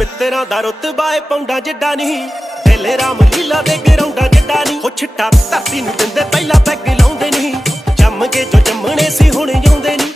ਮਿੱਤਰਾਂ ਦਾ ਰੁਤਬਾ ਏ ਪੌਂਡਾ ਜਿੱਡਾ ਨਹੀਂ। ਢੇਲੇ ਰਾਮ ਲੀਲਾ ਦੇ ਗਰਾਉਂਡਾ ਜਿੱਡਾ ਨਹੀਂ। ਉਹ ਛਿੱਟਾ ਧਰਤੀ ਨੂੰ ਦਿੰਦੇ ਪਹਿਲਾਂ ਪੈਗ ਲਾਉਂਦੇ ਨਹੀਂ। ਜੰਮ ਕੇ ਜੋ ਜੰਮਣੇ ਸੀ ਹੁਣ ਜਿਉਂਦੇ ਨਹੀਂ।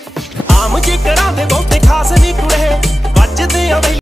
ਆਮ ਜੇ ਕਰਾਂ ਦੇ ਬਹੁਤੇ